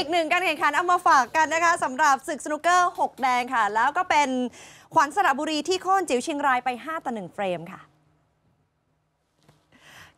อีกหนึ่งการแข่งขันเอามาฝากกันนะคะสำหรับศึกสนุกเกอร์ 6 แดงค่ะ แล้วก็เป็นขวัญสระบุรีที่โค่นจิ๋วเชียงรายไป 5 ต่อ 1 เฟรมค่ะ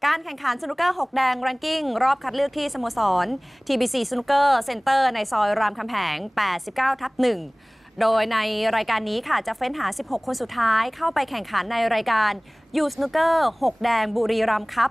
การแข่งขันสนุกเกอร์ 6 แดง ranking รอบคัดเลือกที่สโมสร TBC สนุกเกอร์เซ็นเตอร์ในซอยรามคำแหง 89 ทับ 1 โดยในรายการนี้ค่ะจะเฟ้นหา 16 คนสุดท้ายเข้าไปแข่งขันในรายการยูสนุกเกอร์ 6 แดงบุรีรัมย์คัพ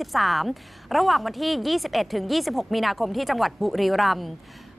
2023 ระหว่างวันที่ 21 ถึง 26 มีนาคมที่จังหวัดบุรีรัมย์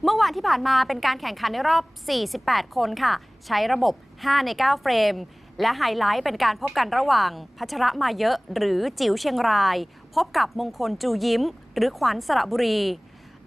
เมื่อวานที่ผ่านมาเป็นการแข่งขันในรอบ 48 คนค่ะ ใช้ระบบ 5 ใน 9 เฟรม และไฮไลท์เป็นการพบกันระหว่าง พัชระมาเยอะหรือจิ๋วเชียงราย พบกับมงคลจูยิ้ม หรือขวัญสระบุรี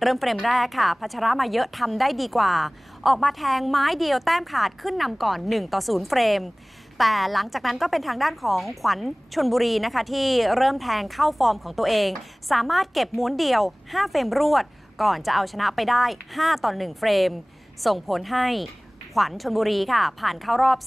เริ่มเฟรมแรกค่ะพัชระมาเยอะทำได้ดีกว่า ออกมาแทงไม้เดียวแต้มขาดขึ้นนำก่อน 1 ต่อ 0 เฟรม แต่หลังจากนั้นก็เป็นทางด้านของขวัญชนบุรีนะคะ ที่เริ่มแทงเข้าฟอร์มของตัวเอง สามารถเก็บม้วนเดียว 5 เฟรมรวด ก่อนจะเอาชนะไปได้ 5 ต่อ 1 เฟรม ส่งผลให้ขวัญชนบุรีค่ะ ผ่านเข้ารอบ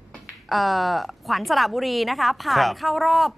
3 ขวัญสระบุรีนะคะ ผ่านเข้ารอบ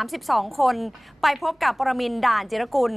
32 คน ไปพบกับปรมินด่านจิรกุล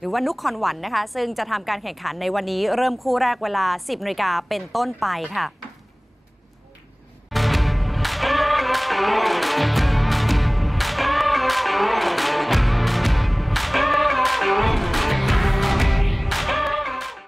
หรือว่านุกคอนหวันนะคะ ซึ่งจะทำการแข่งขันในวันนี้เริ่มคู่แรกเวลา 10นาฬิกาเป็นต้นไปค่ะ